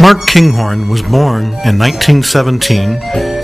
Mark Kinghorn was born in 1917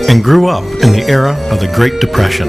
and grew up in the era of the Great Depression.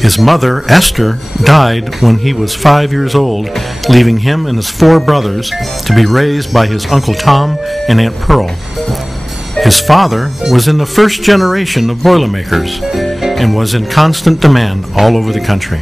His mother, Esther, died when he was five years old, leaving him and his four brothers to be raised by his Uncle Tom and Aunt Pearl. His father was in the first generation of Boilermakers and was in constant demand all over the country.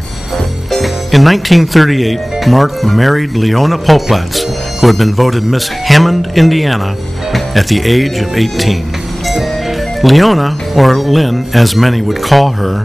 In 1938, Mark married Leona Poplatz, who had been voted Miss Hammond, Indiana, at the age of 18. Leona, or Lynn as many would call her,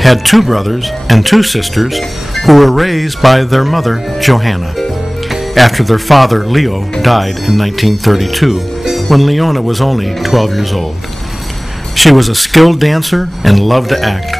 had two brothers and two sisters who were raised by their mother, Johanna, after their father, Leo, died in 1932 when Leona was only 12 years old. She was a skilled dancer and loved to act.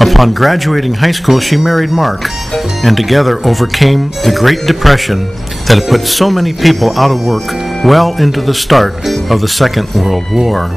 Upon graduating high school, she married Mark, and together overcame the Great Depression that had put so many people out of work well into the start of the Second World War.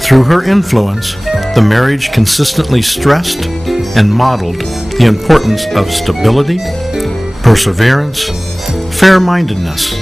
Through her influence, the marriage consistently stressed and modeled the importance of stability, perseverance, fair mindedness,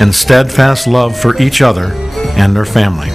and steadfast love for each other and their family.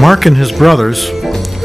Mark and his brothers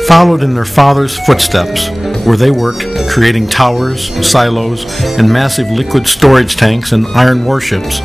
followed in their father's footsteps, where they worked creating towers, silos, and massive liquid storage tanks and iron warships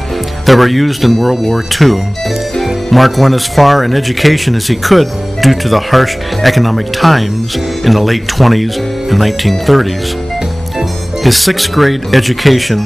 that were used in World War II. Mark went as far in education as he could due to the harsh economic times in the late 20s and 1930s. His sixth grade education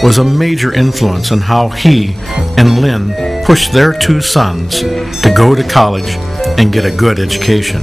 was a major influence on how he and Lynn pushed their two sons to go to college and get a good education.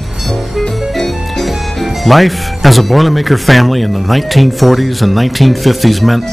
Life as a Boilermaker family in the 1940s and 1950s meant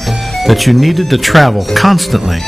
that you needed to travel constantly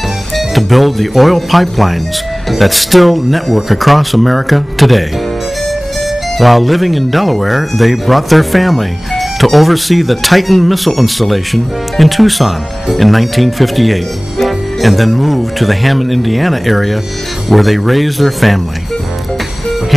to build the oil pipelines that still network across America today. While living in Delaware, they brought their family to oversee the Titan missile installation in Tucson in 1958 and then moved to the Hammond, Indiana area where they raised their family.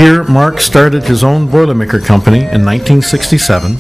Here, Mark started his own Boilermaker company in 1967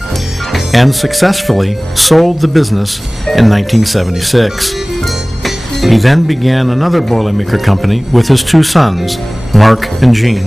and successfully sold the business in 1976. He then began another Boilermaker company with his two sons, Mark and Gene,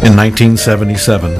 in 1977.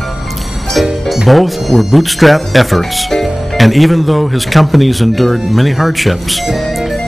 Both were bootstrap efforts, and even though his companies endured many hardships,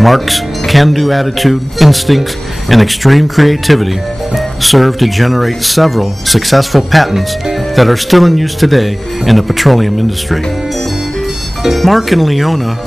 Mark's can-do attitude, instincts, and extreme creativity served to generate several successful patents that are still in use today in the petroleum industry. Mark and Leona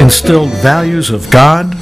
instilled values of God,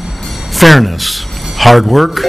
fairness, hard work,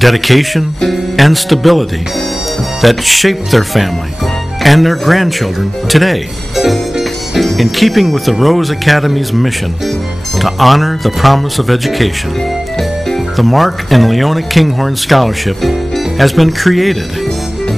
dedication, and stability that shaped their family and their grandchildren today. In keeping with the Rose Academy's mission to honor the promise of education, the Mark and Leona Kinghorn Scholarship has been created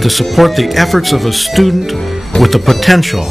to support the efforts of a student with the potential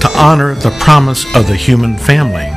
to honor the promise of the human family.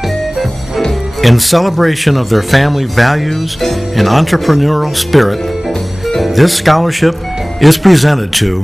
In celebration of their family values and entrepreneurial spirit, this scholarship is presented to